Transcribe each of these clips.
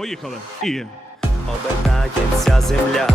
Поїхали. І Обертається земля,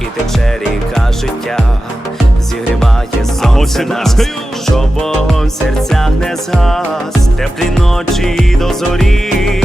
і тече ріка життя, зігріває сонце нас, щоб вогонь в серцях не згас, теплі ночі до зорі,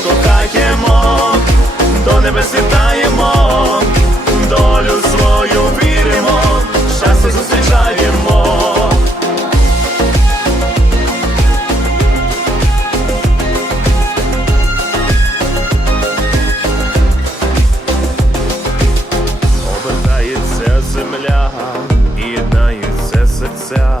І єднається серця.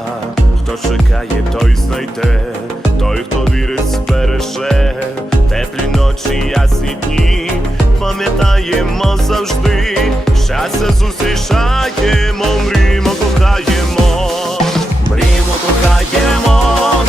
Хто шукає, той знайде, той, хто вірить, збереже. Теплі ночі, ясні дні, пам'ятаємо завжди. Щастя зустрічаємо, мріємо, кохаємо, мріємо, кохаємо,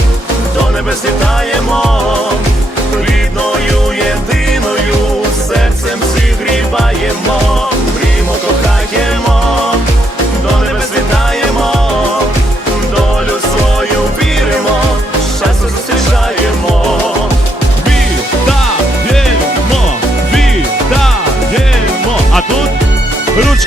до небес літаємо,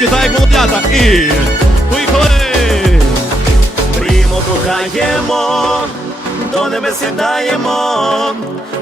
ручки так як молодята. І поїхали. Мріємо, кохаємо, до небес сідаємо,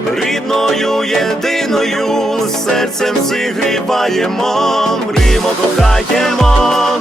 рідною єдиною серцем зігріваємо, мріємо, кохаємо,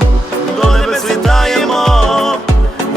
до небес літаємо,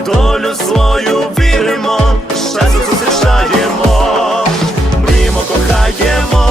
долю свою віримо, щастя зустрічаємо, мріємо, кохаємо,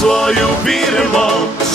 свою віримо,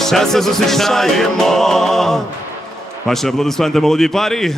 щастя зустрічаємо. Ваші аплодисменти молодій парі.